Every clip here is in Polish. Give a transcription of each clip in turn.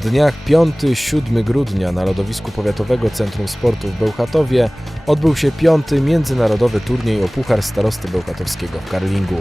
W dniach 5-7 grudnia na lodowisku Powiatowego Centrum Sportu w Bełchatowie odbył się piąty międzynarodowy turniej o Puchar Starosty Bełchatowskiego w karlingu.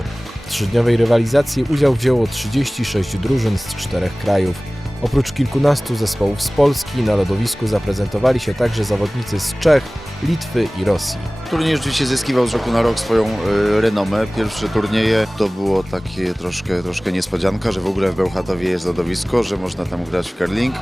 W trzydniowej rywalizacji udział wzięło 36 drużyn z czterech krajów. Oprócz kilkunastu zespołów z Polski na lodowisku zaprezentowali się także zawodnicy z Czech, Litwy i Rosji. Turniej rzeczywiście zyskiwał z roku na rok swoją e, renomę. Pierwsze turnieje to było takie troszkę, troszkę niespodzianka, że w ogóle w Bełchatowie jest lodowisko, że można tam grać w curling.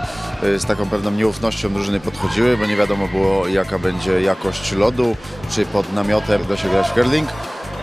E, Z taką pewną nieufnością drużyny podchodziły, bo nie wiadomo było jaka będzie jakość lodu, czy pod namiotem da się grać w curling.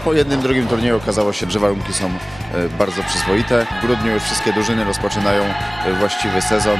Po jednym, drugim turnieju okazało się, że warunki są e, bardzo przyzwoite. W grudniu już wszystkie drużyny rozpoczynają właściwy sezon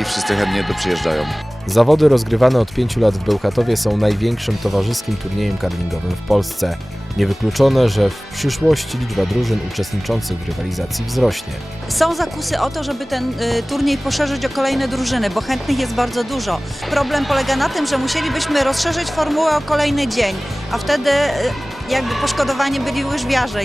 i wszyscy chętnie tu przyjeżdżają. Zawody rozgrywane od pięciu lat w Bełchatowie są największym towarzyskim turniejem karlingowym w Polsce. Niewykluczone, że w przyszłości liczba drużyn uczestniczących w rywalizacji wzrośnie. Są zakusy o to, żeby ten y, turniej poszerzyć o kolejne drużyny, bo chętnych jest bardzo dużo. Problem polega na tym, że musielibyśmy rozszerzyć formułę o kolejny dzień, a wtedy y, jakby poszkodowani byli łyżwiarze.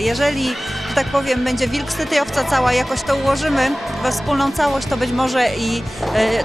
Jeżeli, że tak powiem, będzie wilk styt i owca cała, jakoś to ułożymy we wspólną całość, to być może i y,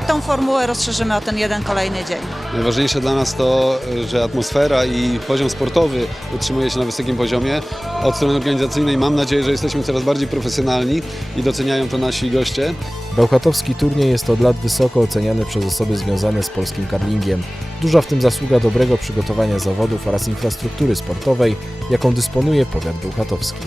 tą formułę rozszerzymy o ten jeden kolejny dzień. Najważniejsze dla nas to, że atmosfera i poziom sportowy utrzymuje się na wysokim poziomie. Od strony organizacyjnej mam nadzieję, że jesteśmy coraz bardziej profesjonalni i doceniają to nasi goście. Bełchatowski turniej jest od lat wysoko oceniany przez osoby związane z polskim karlingiem. Duża w tym zasługa dobrego przygotowania zawodów oraz infrastruktury sportowej, jaką dysponuje powiat bełchatowski.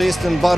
Jestem bardzo,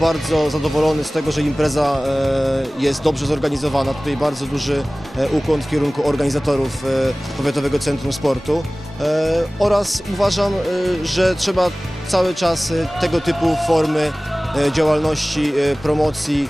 bardzo zadowolony z tego, że impreza e, jest dobrze zorganizowana. Tutaj bardzo duży e, ukłon w kierunku organizatorów e, Powiatowego Centrum Sportu oraz uważam, że trzeba cały czas tego typu formy działalności, promocji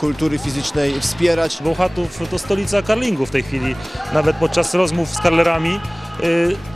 kultury fizycznej wspierać. Bełchatów to stolica karlingu w tej chwili. Nawet podczas rozmów z karlerami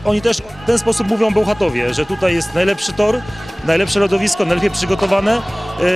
oni też w ten sposób mówią Bełchatowie, że tutaj jest najlepszy tor, najlepsze lodowisko, najlepiej przygotowane,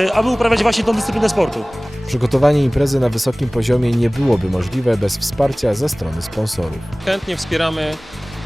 y, aby uprawiać właśnie tą dyscyplinę sportu. Przygotowanie imprezy na wysokim poziomie nie byłoby możliwe bez wsparcia ze strony sponsorów. Chętnie wspieramy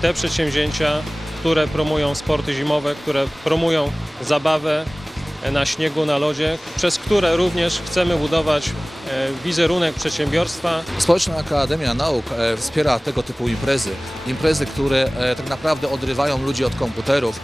te przedsięwzięcia, które promują sporty zimowe, które promują zabawę na śniegu, na lodzie, przez które również chcemy budować e, wizerunek przedsiębiorstwa, Społeczna Akademia Nauk e, wspiera tego typu imprezy. Imprezy, które e, tak naprawdę odrywają ludzi od komputerów.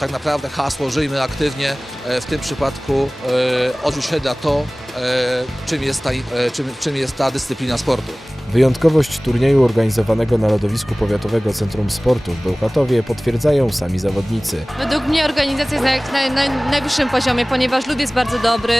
Tak naprawdę hasło Żyjmy aktywnie w tym przypadku odzwierciedla to, czym jest, ta, czym, czym jest ta dyscyplina sportu. Wyjątkowość turnieju organizowanego na lodowisku Powiatowego Centrum Sportu w Bełchatowie potwierdzają sami zawodnicy. Według mnie organizacja jest na, na, na najwyższym poziomie, ponieważ lud jest bardzo dobry,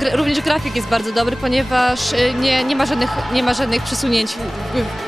gr- również grafik jest bardzo dobry, ponieważ y, nie, nie, ma, żadnych, nie ma żadnych przesunięć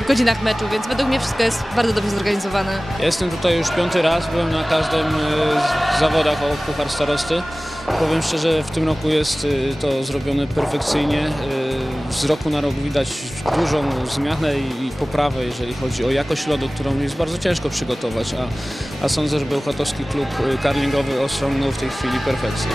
w, godzinach meczu, więc według mnie wszystko jest bardzo dobrze zorganizowane. Jestem tutaj już piąty raz, byłem na każdym e, z zawodach o Puchar Starosty. Powiem szczerze, w tym roku jest e, to zrobione perfekcyjnie. E, Z roku na rok widać dużą zmianę i poprawę, jeżeli chodzi o jakość lodu, którą jest bardzo ciężko przygotować, a, a sądzę, że Bełchatowski Klub e, Karlingowy osiągnął w tej chwili perfekcję.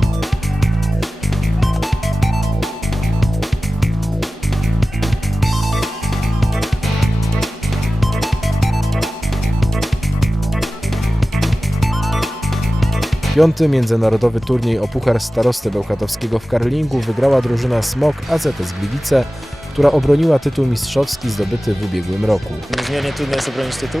Piąty międzynarodowy turniej o Puchar Starosty Bełchatowskiego w karlingu wygrała drużyna Smok AZS Gliwice, która obroniła tytuł mistrzowski zdobyty w ubiegłym roku. Niezmiernie trudno jest obronić tytuł.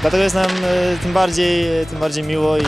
Dlatego jest nam e, tym bardziej, e, tym bardziej miło i,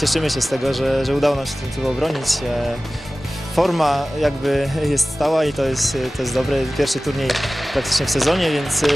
cieszymy się z tego, że, że udało nam się ten tytuł obronić. Forma jakby jest stała i to jest, to jest dobre. Pierwszy turniej praktycznie w sezonie, więc e,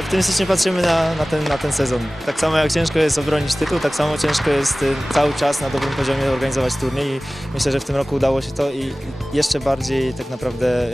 optymistycznie patrzymy na, na, ten, na ten sezon. Tak samo jak ciężko jest obronić tytuł, tak samo ciężko jest e, cały czas na dobrym poziomie organizować turniej i myślę, że w tym roku udało się to i jeszcze bardziej tak naprawdę e,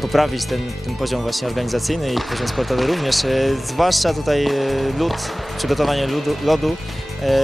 poprawić ten, ten poziom właśnie organizacyjny i poziom sportowy również. Zwłaszcza tutaj lód, przygotowanie lodu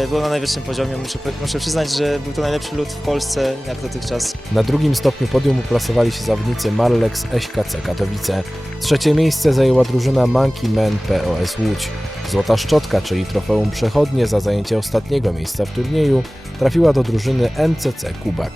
było na najwyższym poziomie. Muszę, muszę przyznać, że był to najlepszy lód w Polsce jak dotychczas. Na drugim stopniu podium uplasowali się zawodnicy Marlex SKC Katowice. Trzecie miejsce zajęła drużyna Monkey Man POS Łódź. Złota Szczotka, czyli trofeum przechodnie za zajęcie ostatniego miejsca w turnieju, trafiła do drużyny MCC Kubak.